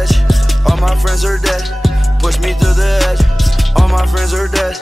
edge. All my friends are dead, push me to the edge. All my friends are dead,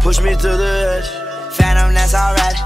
push me to the edge. Phantom, that's alright.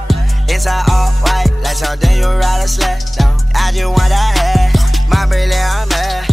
Inside all white, like something you ride a sled down. I just want that head. My bracelet, I'm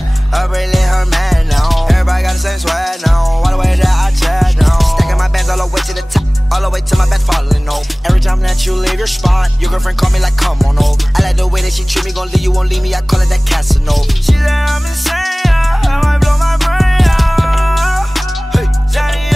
time that you leave your spot, your girlfriend call me like, come on over. I like the way that she treat me, gon' leave you, won't leave me. I call it that Casanova. She said I'm insane. I might blow my brain out. Hey, Johnny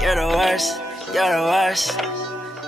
You're the worst, you're the worst.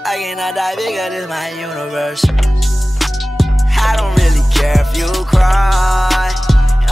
I cannot die bigger than my universe. I don't really care if you cry.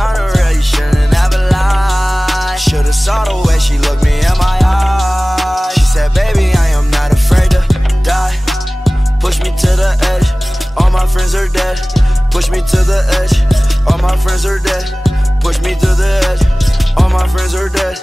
On the real, you shouldn't ever lie. Should've saw the way she looked me in my eyes. She said, Baby, I am not afraid to die. Push me to the edge. All my friends are dead. Push me to the edge. All my friends are dead. Push me to the edge. All my friends are dead.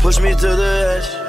Push me to the edge.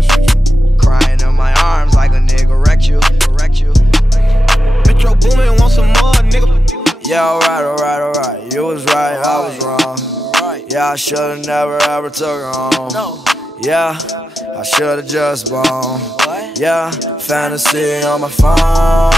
Gonna shoot you. Crying in my arms like a nigga wrecked you, wrecked you. Metro Boomin, want some more, nigga. Yeah, alright, alright, alright. You was right, I was wrong. Yeah, I should've never ever took her home. Yeah, I should've just blown. Yeah, fantasy on my phone.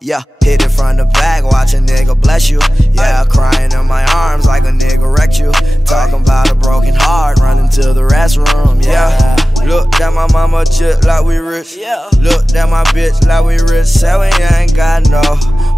Yeah, hit it from the back, watch a nigga bless you. Yeah, crying in my arms like a nigga wrecked you. Talking about a broken heart, running to the restroom. Yeah, looked at my mama just like we rich. Yeah, looked at my bitch like we rich. Said we ain't got no.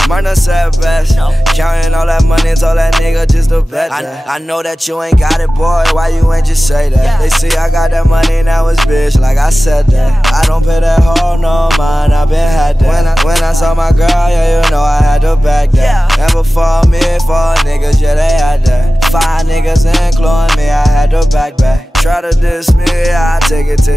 Murder said best. Counting all that money, told that nigga just to bet that. I, I know that you ain't got it, boy. Why you ain't just say that? They see I got that money, now it's bitch, like I said that. I don't pay that hoe no mind, I been had that. When I, when I saw my girl, yeah, you know I had to back that. And before me, four niggas, yeah, they had that. Five niggas including me, I had to back back. Try to diss me, I take it to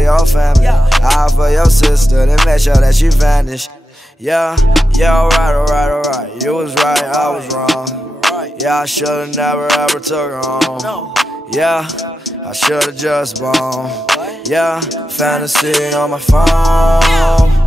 your family. I for your sister, then make sure that she vanished. Yeah, yeah, alright, alright, alright. You was right, I was wrong. Yeah, I should've never ever took her home. Yeah, I should've just blown. Yeah, fantasy on my phone.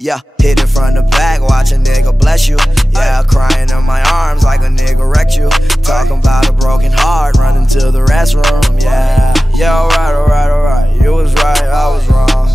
Yeah, hit it from the back, watch a nigga bless you. Yeah, crying in my arms like a nigga wrecked you. Talking about a broken heart, running to the restroom. Yeah, yeah, alright, alright, alright. You was right, I was wrong.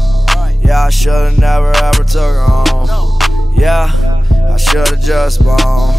Yeah, I should've never ever took her home. Yeah, I should've just blown.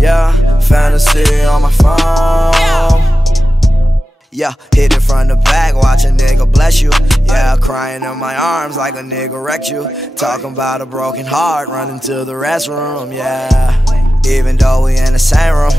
Yeah, fantasy on my phone. Yeah, hit it from the back, watch a nigga bless you. Yeah, crying in my arms like a nigga wrecked you. Talking about a broken heart, running to the restroom. Yeah, even though we in the same room.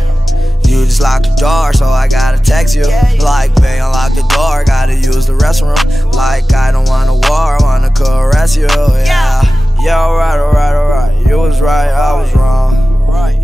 You just locked the door, so I gotta text you. Like, babe, unlock the door, gotta use the restroom. Like, I don't want a war, I wanna caress you. Yeah, yeah, alright, alright, alright. You was right, I was wrong.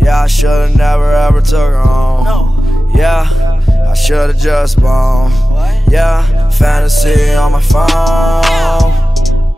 Yeah, I should've never ever took her home. Yeah, I should've just blown. Yeah, fantasy on my phone.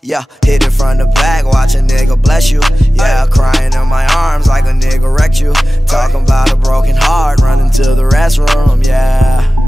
Yeah, hit it from the back, watch a nigga bless you. Yeah, crying in my arms like a nigga wrecked you. Talking about a broken heart, running to the restroom. Yeah.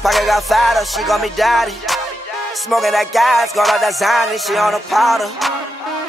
Pocket got fatter, she call me daddy. Smoking that gas, got all that Zany, she on a powder.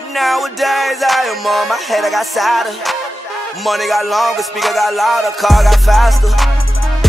Nowadays I am on my head, I got sadder. Money got longer, speaker got louder, car got faster.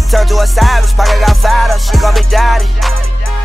Turn to a savage, pocket got fatter, she call me daddy.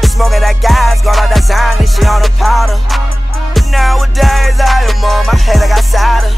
Smoking that gas, got all that Zany, she on a powder. Nowadays I am on my head, I got sadder.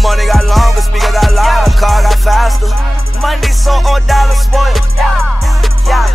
Money got longer, speaker got louder, car got faster. Money so all dollar spoiled. Yeah,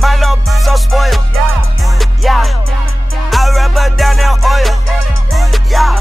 my little so spoiled. Yeah, I rub her down in oil. Yeah,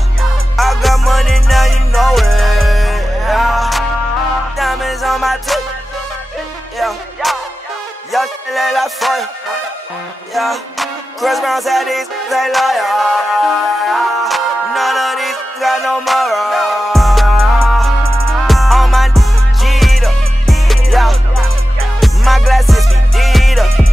I got money now, you know it. Yeah, diamonds on my tip. Yeah, yeah, shit like foil. Yeah, Chris Brown said these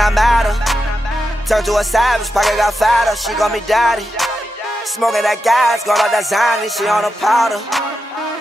her. It do not matter. Turn to a savage, pocket got fatter. She call me daddy. Smoking that gas, got all that Zany, she on a powder.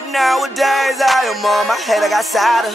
Nowadays I am on my head, I got sadder.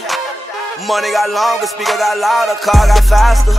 Money got longer, speaker got louder, car got faster.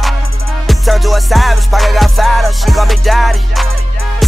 Turn to a savage, pocket got fatter, she call me daddy.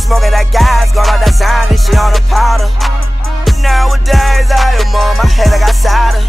Smoking that gas, got all that Zany, she on a powder. Nowadays I am on my head, I got sadder.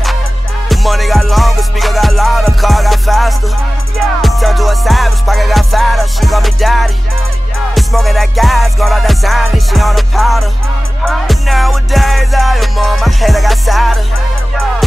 Money got longer, speaker got louder, car got faster. That Zany, she on a powder. Nowadays I am on my head, I got sadder.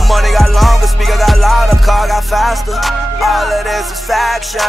Money got longer, speaker got louder, car got faster. All of this is faction,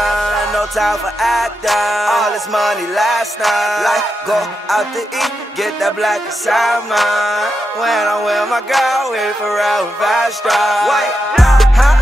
no time for acting. All this money last night, like go out to eat, get that black salmon. When I'm with my girl, we fast drive. Wait, huh?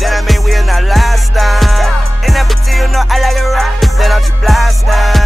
Then I mean we're not last time. And that till you know I like it right, then I'm just blasting.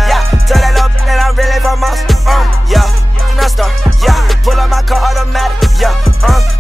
I'm really from us. Um, yeah, do not start. Yeah, pull up my car automatic. Yeah,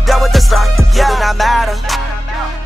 done with the start. Yeah, do not matter.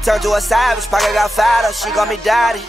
Turn to a savage, pocket got fatter. She call me daddy.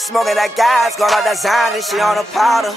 Smoking that gas, got all that she on a powder.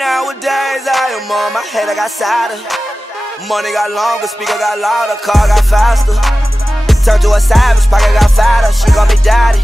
Nowadays I am on my head, I got sadder. Money got longer, speaker got louder, car got faster. Turn to a savage, pocket got fatter, she call me daddy.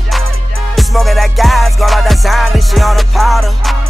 Smoking that gas, got all that she on a powder.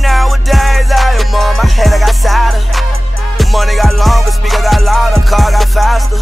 Nowadays I am on my head, I got sadder. Money got longer, speaker got louder, car got faster.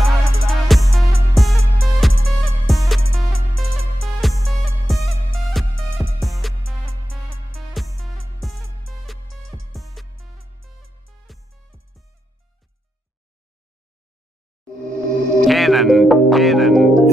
Cannon, cannon.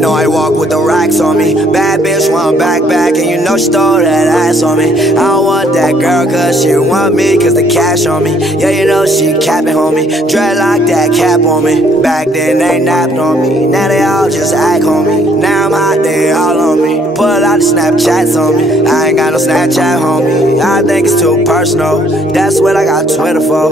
No, I walk with the racks on me. Bad bitch want back back, and you know she stole that ass on me. I don't want that girl, cause she want me, cause the cash on me. Yeah, you know she capping, homie. Dreadlock that cap on me. Back then they napped on me. Now they all just act on me. Now I'm hot, they all on me. Pull out the Snapchats on me. I ain't got no Snapchat, homie. I think it's too personal. That's what I got Twitter for.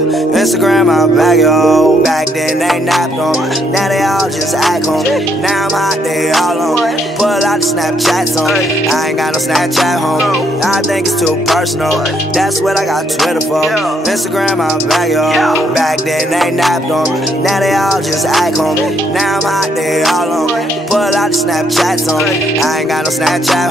Instagram, I back yo. Back then they napped on me. Now they all just act on me. Now I'm hot, they all on me. Pull out the Snapchats on me. I ain't got no Snapchat, homie. I think it's too personal. That's what I got Twitter for. Instagram, I'm back yo. Back then they napped on me. Now they all just act on me. Now I'm hot, they all on me. Pull out the Snapchats on me. I ain't got no Snapchat,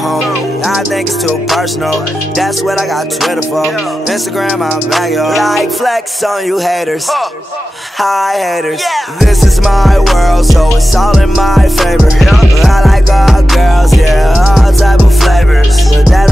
homie. I think it's too personal. That's what I got Twitter for. Instagram, I'm back yo. Like flex on you haters. Hi haters. This is my world, so it's all in my favor. I like all girls, yeah, all type of flavors. But that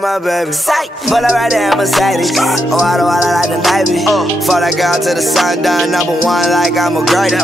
My baby. Sight, pull up right there, Mercedes. Oh, I don't wanna like the Navy. For that girl to the sun done, number one, like I'm a great.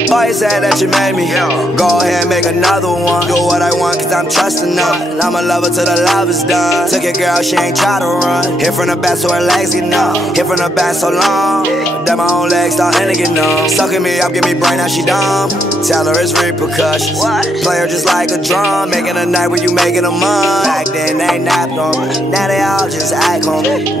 Boy, you said that you made me. Go ahead, and make another one. Do what I want, cause I'm trusting none. I'm a lover till the love is done. Took your girl, she ain't try to run. Hit from the back so her legs get numb. Hit from the back so long. That my own legs starting to get numb. Sucking me up, give me brain, now she dumb. Tell her it's repercussions. Play her just like a drum. Making a night where you making a month. Back then they napped on me. Now they all just act on me.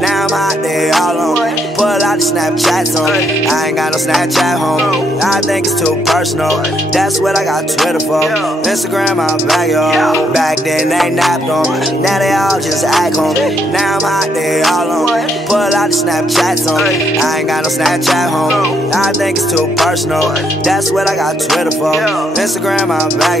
Now I'm hot, they all on. Pull out the Snapchats on. I ain't got no Snapchat, homie. I think it's too personal. That's what I got Twitter for. Instagram, I'm back yo. Back then they napped on. Now they all just act on me. Now I'm hot, they all on Pull out the Snapchats on. I ain't got no Snapchat home. I think it's too personal. That's what I got Twitter for. Instagram, I'm back,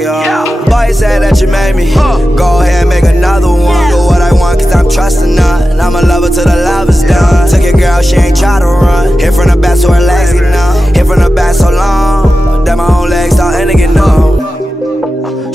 yo. Boy, said that you made me. Go ahead make another one. Do want, cause I'm trusting none. I'm a lover till the love is done. Took your girl, she ain't try to run. Hit from the back so her legs get numb. Hit from the back so long. That my own legs start ending get numb.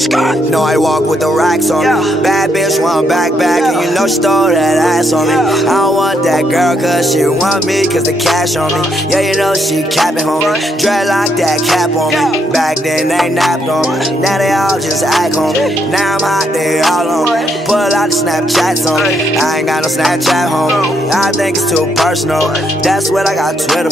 No, I walk with the racks on me. Bad bitch want back back, and you know she stole that ass on me. I don't want that girl, cause she want me, cause the cash on me. Yeah, you know she capping, homie. Dreadlock that cap on me. Back then they napped on me. Now they all just act on me. Now I'm hot, they all on me. Pull out the Snapchats on me. I ain't got no Snapchat home. I think it's too personal. That's what I got Twitter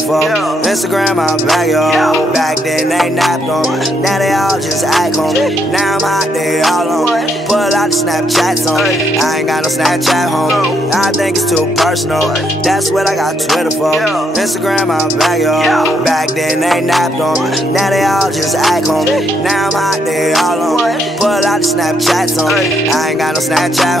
for. Instagram, I'm back, yo. Back then they napped on me. Now they all just act on me. Now I'm hot, they all on. Pull out the Snapchats on. I ain't got no Snapchat home. I think it's too personal. That's what I got Twitter for. Instagram, I'm back, yo. Back then they napped on me. Now they all just act on me. Now I'm hot, they all on. Pull out the Snapchats on. I ain't got no Snapchat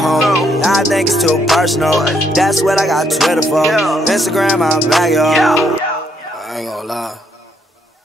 home. I think it's too personal. That's what I got Twitter for. Instagram, I'm back, yo. I ain't gonna lie.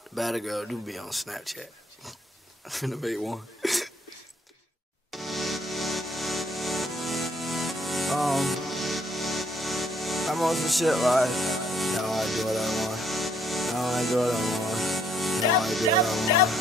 The better girl do be on Snapchat. I'm gonna beat one. um, I'm on some shit like, now. I do what I want. Now I do what I want. Now I do what I want.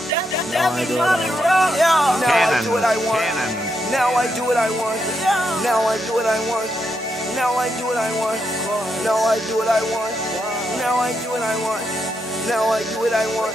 Now I do what I want. Now I do what I want. Now I do what I want. Now I do what I want. Now I do what I want. Now I do what I want. Now I do what I want. Now I do what I want.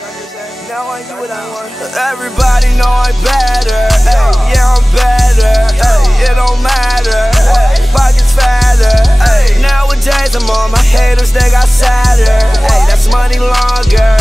Now I do what I want. Everybody know I'm better. Ay, yeah, I'm better. Ay, it don't matter. Ay, pockets fatter. Ay, nowadays I'm on my haters, they got sadder. Ay, that's money longer.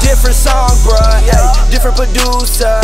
Different song, bruh. Ay, different producer.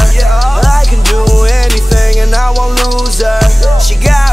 I can do anything and I won't lose her. She got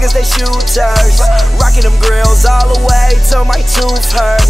niggas, they shooters. Rocking them grills all the way till my tooth hurt.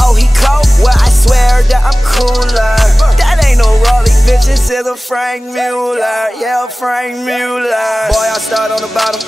Oh, he cold? Well, I swear that I'm cooler. That ain't no Rolly, bitch, this is a Franck Muller. Yeah, Franck Muller. Boy, I start on the bottom,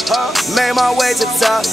made my way to the top.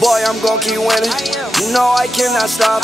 Boy, I'm gon' keep winning. No, I cannot stop.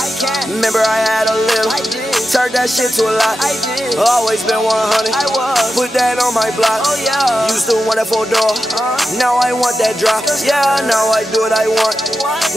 Remember, I had a little. Turned that shit to a lot. I did. Always been 100. I was. Put that on my block. Oh, yeah. Used to want that four door. Uh, Now I want that drop. Yeah, now I do what I want.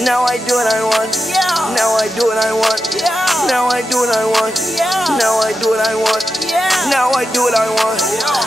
Now I do what I want. Yeah. Now I do what I want. Yeah. Now I do what I want. Yeah. Now I do what I want. Yeah. Now I do what I want.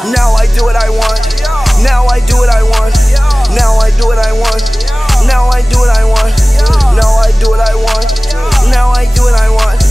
Now I do what I want. Now I do what I want. Now I do what I want. Now I do what I want. Now I do what I want. Now I do what I want.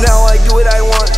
Now I do what I want.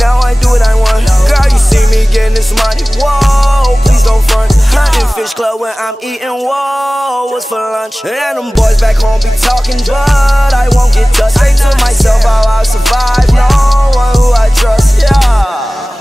Now I do what I want. Girl, you see me getting this money. Whoa, please don't front. Hunt & Fish Club when I'm eating. Whoa, what's for lunch? And them boys back home be talking, but I won't get touched. Say to myself how I'll survive. No one who I trust. Yeah,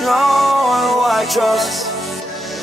no one who I trust.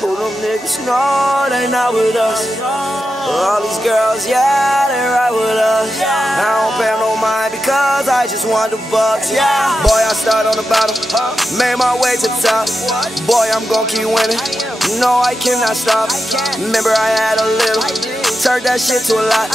Who them niggas know they not with us. All these girls, yeah, they right with us. I don't pay no mind because I just want the bucks. Yeah, boy, I start on the bottom, made my way to the top. Boy, I'm gon' keep winning. No, I cannot stop. Remember, I had a little, turned that shit to a lot.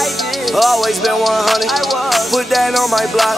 Always been 100. Put that on my block.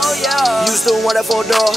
Used to want that four door.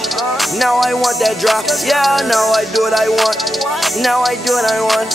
Now I want that drop. Yeah, now I do what I want. Now I do what I want.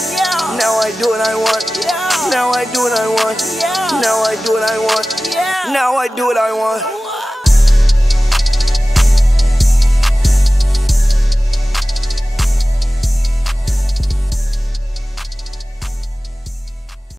Now I do what I want. Now I do what I want. Now I do what I want. Now I do what I want.